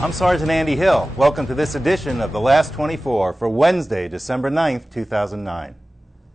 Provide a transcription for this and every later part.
I'm Sergeant Andy Hill. Welcome to this edition of The Last 24 for Wednesday, December 9th, 2009.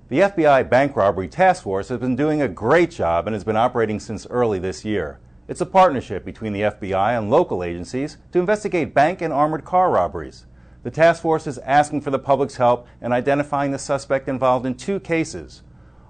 The FBI Bank Robbery Task Force has been doing a great job and has been operating since early this year. It's a partnership between the FBI and local agencies to investigate bank and armored car robberies. The task force is asking for the public's help in identifying the suspect involved in two cases.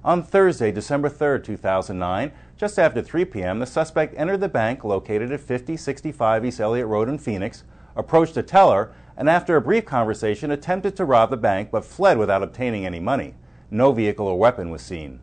On Thursday, December 3, 2009, just after 3 p.m., the suspect entered the bank located at 5065 East Elliott Road in Phoenix, approached a teller, and after a brief conversation attempted to rob the bank but fled without obtaining any money. No vehicle or weapon was seen.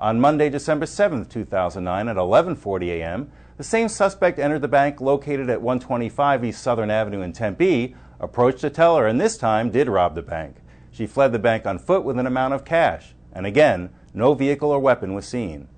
On Monday, December 7, 2009, at 11:40 a.m., the same suspect entered the bank located at 125 East Southern Avenue in Tempe, approached a teller, and this time did rob the bank. She fled the bank on foot with an amount of cash, and again, no vehicle or weapon was seen.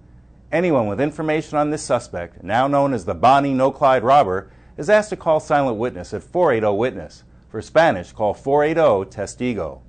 Anyone with information on this suspect, now known as the Bonnie No Clyde robber, is asked to call silent witness at 480 witness. For Spanish, call 480 testigo.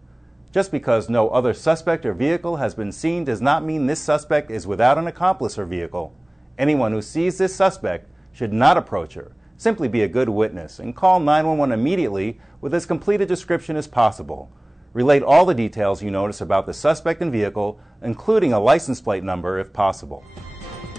Just because no other suspect or vehicle has been seen does not mean this suspect is without an accomplice or vehicle. Anyone who sees this suspect should not approach her. Simply be a good witness and call 911 immediately with as complete a description as possible. Relate all the details you notice about the suspect and vehicle, including a license plate number if possible.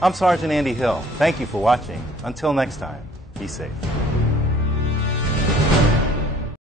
I'm Sergeant Andy Hill. Thank you for watching. Until next time, be safe.